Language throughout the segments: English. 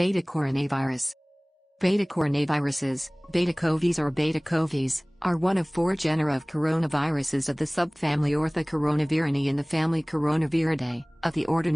Beta coronavirus. Beta coronaviruses, beta covies or beta covies, are one of four genera of coronaviruses of the subfamily Orthocoronavirinae in the family Coronaviridae, of the order.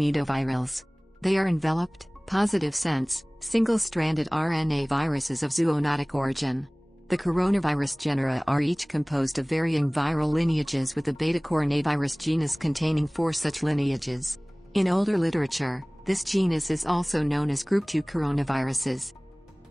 They are enveloped, positive sense, single-stranded RNA viruses of zoonotic origin. The coronavirus genera are each composed of varying viral lineages with the beta coronavirus genus containing four such lineages. In older literature, this genus is also known as group 2 coronaviruses.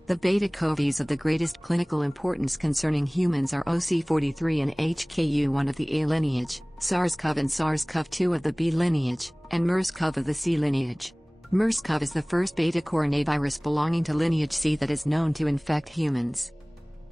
The beta covies of the greatest clinical importance concerning humans are OC43 and HKU1 of the A lineage, SARS-CoV and SARS-CoV-2 of the B lineage, and MERS-CoV of the C lineage. MERS-CoV is the first beta coronavirus belonging to lineage C that is known to infect humans.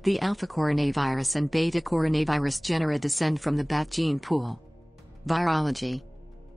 The alpha coronavirus and beta coronavirus genera descend from the bat gene pool. Virology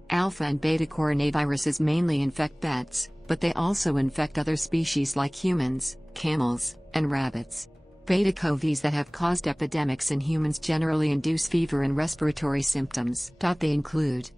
Alpha and beta coronaviruses mainly infect bats, but they also infect other species like humans, camels, and rabbits. Beta CoVs that have caused epidemics in humans generally induce fever and respiratory symptoms. They include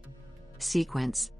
Sequence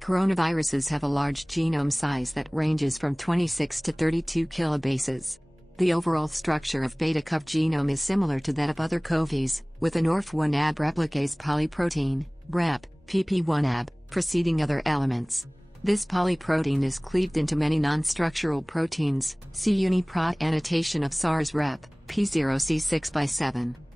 Coronaviruses have a large genome size that ranges from 26 to 32 kilobases. The overall structure of beta cov genome is similar to that of other CoVs, with an ORF1ab replicase polyprotein, REP, PP1ab, preceding other elements. This polyprotein is cleaved into many non-structural proteins, see UniProt annotation of SARS rep, P0C6 by 7.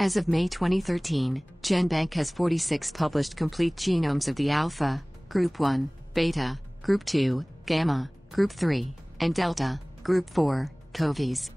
As of May 2013, GenBank has 46 published complete genomes of the alpha, group 1, beta, group 2, gamma, group 3, and delta, group 4, covies.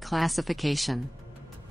Classification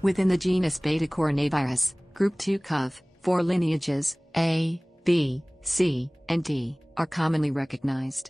Within the genus Beta coronavirus, group 2 CoV, four lineages, A, B, C, and D, are commonly recognized.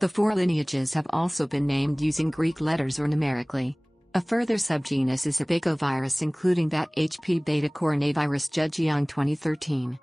The four lineages have also been named using Greek letters or numerically. A further subgenus is Hibecovirus including that HP beta coronavirus Zhejiang 2013.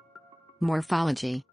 Morphology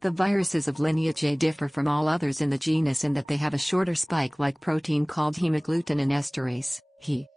The viruses of lineage A differ from all others in the genus in that they have a shorter spike-like protein called hemagglutinin esterase, He.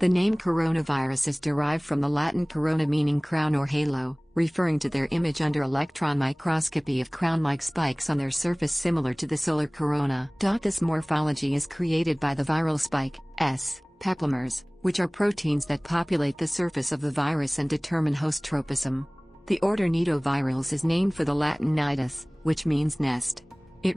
The name coronavirus is derived from the Latin corona meaning crown or halo, referring to their image under electron microscopy of crown-like spikes on their surface similar to the solar corona. This morphology is created by the viral spike, S, peplomers, which are proteins that populate the surface of the virus and determine host tropism. The order Nidovirales is named for the Latin nidus, which means nest. It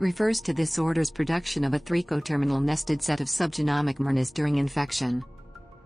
refers to this order's production of a three-coterminal nested set of subgenomic mRNAs during infection.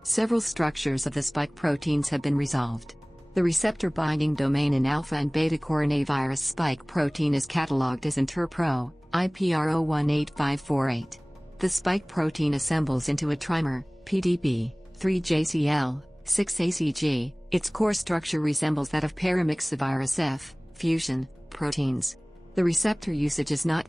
Several structures of the spike proteins have been resolved. The receptor binding domain in alpha and beta coronavirus spike protein is catalogued as interpro, IPR018548. The spike protein assembles into a trimer, PDB, 3JCL, 6ACG. Its core structure resembles that of paramyxovirus F, fusion, proteins. The receptor usage is not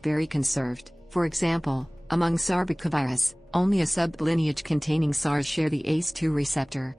very conserved, for example, among sarbecovirus, only a sublineage containing SARS share the ACE2 receptor.